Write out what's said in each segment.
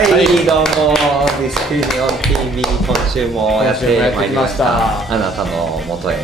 はい、どうもディスクリミオン TV 今週もやってまいりました。あなたの元へ。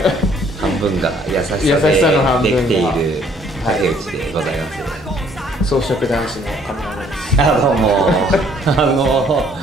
半分が優しさ優しさの半でできている竹内でございます、装飾男子のカメラです。あどうも。あの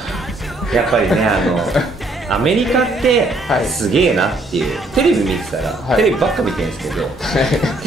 やっぱりねあのアメリカってはいすげえなっていう、テレビ見てたら、はい。テレビばっか見てるんですけど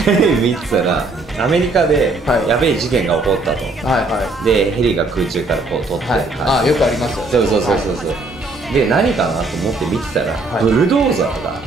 テレビ見てたらアメリカではい。やべえ事件が起こったと、はいはでヘリが空中からこう撮って、いはい。あよくありますよそうそうそうそう。そう、で何かなと思って見てたら、い。ブルドーザーが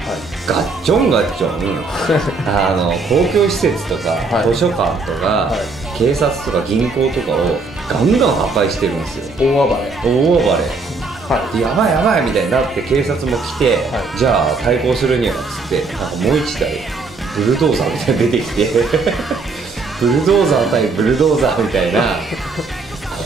ガッチョンガッチョン あの公共施設とか、はい。図書館とか、は警察とか銀行とかをガンガン破壊してるんですよ。大暴れ。大暴れはでやばいやばいみたいになって警察も来て、はい。じゃあ対抗するにはっつってなんかもう一台ブルドーザーみたいなの出てきて ブルドーザー対ブルドーザーみたいな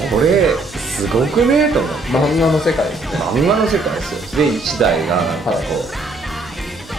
これすごくねと思って。い漫画の世界。ですね漫画の世界ですよ。で1台がなんかこう、はい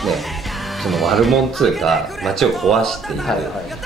ねその悪者っつうか街を壊している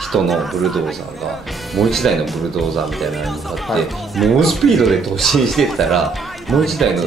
人のブルドーザーがもう1台のブルドーザーみたいなのに向かって、はい。猛スピードで突進してったらもう1台の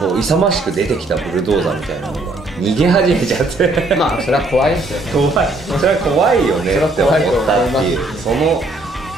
こう勇ましく出てきたブルドーザーみたいなのが逃げ始めちゃって。まあ それは怖いですよね。怖い。それは怖いよね。それはって思ったっていう。その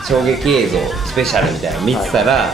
衝撃映像スペシャルみたいなの見てたら、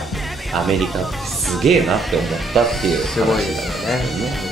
アメリカってすげえなって思ったっていうすごいですよね。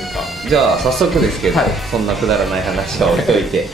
じゃあ早速ですけど、はい。そんなくだらない話は置いとい。て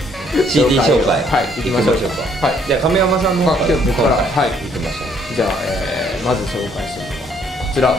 CD 紹介はい。行きましょう行か。はい。じゃあ亀山さんの方から。今回はい。行きましょう。じゃあ、えーまず紹介するのはこちら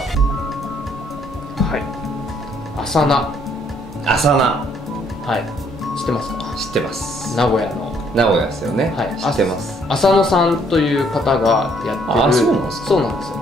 はい。浅菜浅菜はい。知ってますか？知ってます。名古屋の。名古屋ですよね、はい。知ってます。浅野さんという方がやってる。あそうなんですか？そうなんですよ。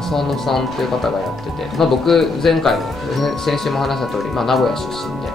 浅野さんという方がやってて、まあ、僕前回もね先週も話した通り、まあ、名古屋出身で、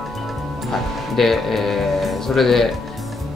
はい、で、えーそれで、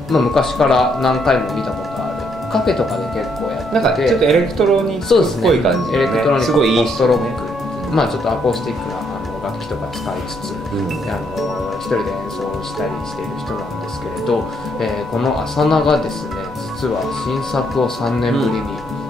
まあ、昔から何回も見たことある。カフェとかで結構やってて。なんかちょっとエレクトロニックっそうですね。ぽい感じで、エレクトロニックすごい。いいポストロック、まあちょっとアコースティックなあの楽器とか使いつつ、うん。あの一人で演奏したりしている人なんですけれど、えーこの浅菜がですね実は新作を3年ぶりに、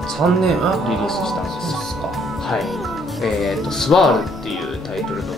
3年あリリースしたんですはい。えーと「スワール」っていうタイトルの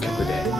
曲で、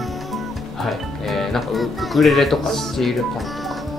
はい。えーなんかウウクレレとかスチールパンとか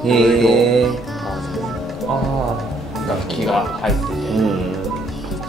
いろいろ楽器が入ってて、うん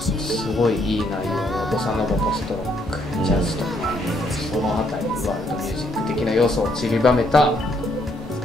すごいいい内容のボサノバポストロックジャズとか、そのあたりワールドミュージック的な要素を散りばめた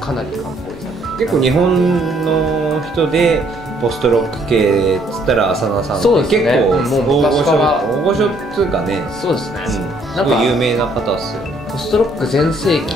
かなりかっこいい作品。結構日本の人でポストロック系っつったら浅田さんそうですね。結構大御所大御所っつうかね、そうですね、うん、すなんかごい有名な方っすよね。ポストロック全盛期、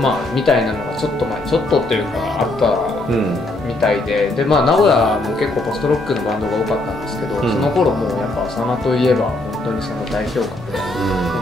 まあみたいなのがちょっと前ちょっとっていうかあったうんみたいででまあ名古屋も結構ポストロックのバンドが多かったんですけど、うん。その頃もうやっぱ浅間といえば本当にその代表格で、も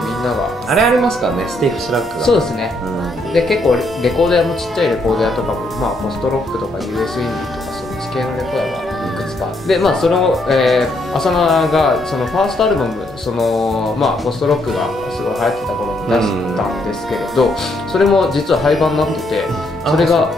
うみんながあれありますからねステーフスラックが。そうですね。うん。で結構レコード屋もちっちゃいレコード屋とかも、まあ、ポストロックとか US インディーとかそっち系のレコード屋がいくつかでまあその、えー、浅間がそのファーストアルバムそのまあポストロックがすごい流行ってた頃に出したんですけれど、それも実は廃盤になっててあそれが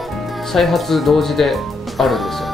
再発同時であるんですよ。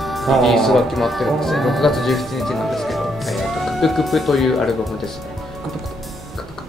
リリースが決まってるんですよ。6月17日なんですけど「えーとクプクプ」というアルバムですね。クプクプクプク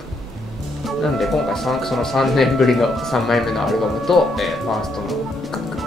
プ。なんで今回その3年ぶりの3枚目のアルバムと、えーファーストの「クプクプ」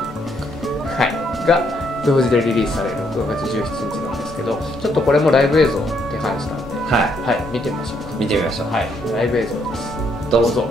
はいが同時でリリースされる6月17日なんですけどちょっとこれもライブ映像手配したんでははい見てみましょう。見てみましょう。はい。ライブ映像です。どうぞ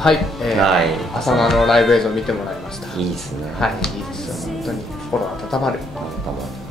はい、えーはい。浅間のライブ映像見てもらいました。いいっすね。はい、いいですよ、本当に心温まる、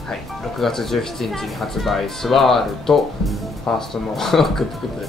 はい、6月17日に発売、スワールとファーストのクプクプ、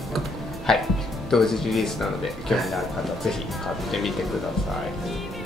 はい、同時リリースなので、興味のある方、ぜひ買ってみてくださ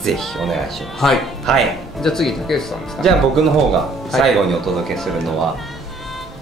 い。ぜひお願いします。はい、はい。じゃあ次、竹内さんですか？じゃあ僕の方が最後にお届けするのは、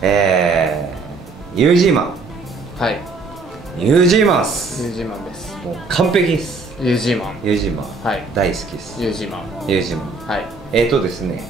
えー、ユージーマン。はいユージーマンっすユージーマンです。もう完璧っす。ユージーマン。ユージーマン。はい。大好きっす。ユージーマン。ユージーマン。はい。えーとですね、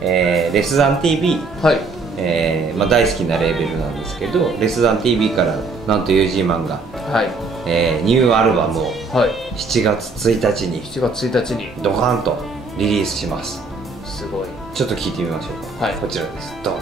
えーレスザン TV はい。えーまあ、大好きなレーベルなんですけどレスザン TV からなんとユージーマンが、はい。えーニューアルバムをはい。7月1日に7月1日に。ドカンとリリースします。すごい。ちょっと聞いてみましょうか。はい。こちらです。どうぞ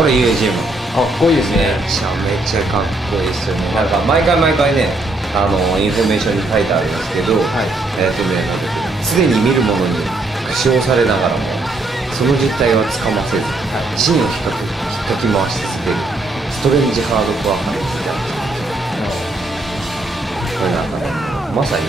これユージーマンかっこいいですめねちゃめちゃかっこいいですよね。なんか毎回毎回ねあのインフォメーションに書いてあるんですけど、はい。えっとねなんだっけ常に見るものに使用されながらもその実態はつかませず、芯を引っかき回し続けるストレンジハードコアハレスであるこれなんかねまさに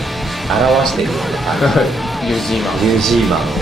表してるよねユージーマン。ユージーマンを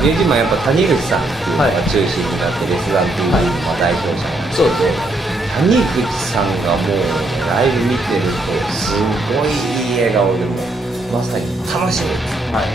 ユージーマンやっぱ谷口さんってい。うのが中心になってレスダン TV のまあ代表者なんそうです谷口さんがもうライブ見てるとすごいいい笑顔でもうまさに楽しみはい。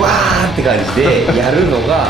わーって感じで やるのが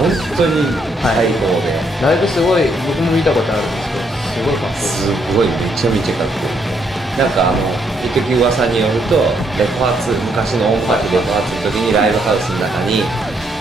本当に最高で、ライブすごい僕も見たことあるんですけどすごいかっこいい。すごいめちゃめちゃかっこいい。なんかあの一時噂によるとレコ発昔の音楽レコ発の時にライブハウスの中に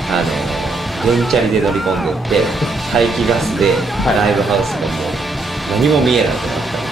あの電チャリで乗り込んでって排気ガスでライブハウスがもう何も見えなくなった。り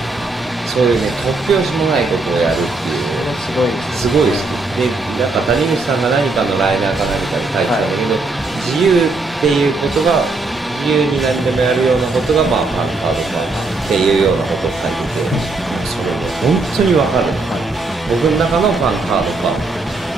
そういうね突拍子もないことをやるっていう。すごいですすごいですでやっぱ谷口さんが何かのライナーか何かに書いてたんだけど、自由っていうことが自由に何でもやるようなことがまあファンカードかっていうようなことを書いててそれも本当にわかる、僕の中のファンカードか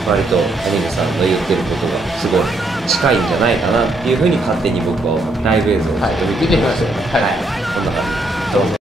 割と谷口さんの言ってることがすごい近いんじゃないかなっていうふうに勝手に僕はライブ映像をはい見てみましょう。はい。こんな感じ。どうぞ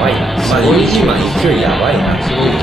ばいな。まあすごいユージーマン勢いやばいなすごい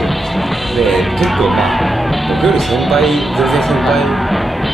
で結構まあ僕より先輩全然先輩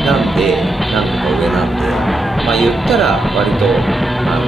なんで何個か上なんでまあ言ったら割とあの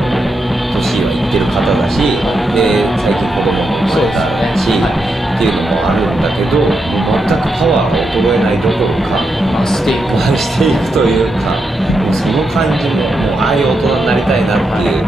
年はいってる方だしで最近子供も生まれたし、ね。っていうのもあるんだけど全くパワーが衰えないどころか増していく増していくというか。もうその感じももうああいう大人になりたいなっていう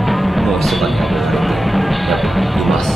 もう密かに憧れています。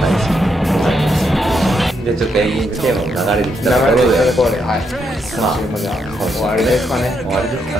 大好き。でございますでちょっとエンディングテーマも流れてきたところで。流れてきたところではい今週もじゃあ終わりですかね。終わりですか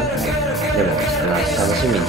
でも楽しみに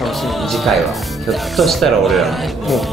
楽しみに。次回はひょっとしたら俺らも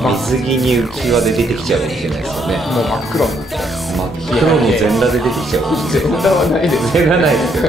もう水着に浮き輪で出てきちゃうかもしれないですよね。もう真っ黒になって真っ黒の全裸で出てきちゃう。全裸はないです全裸ないです。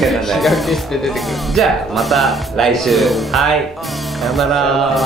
全裸ない日焼けして出てくるじゃあまた来週。はい。さよなら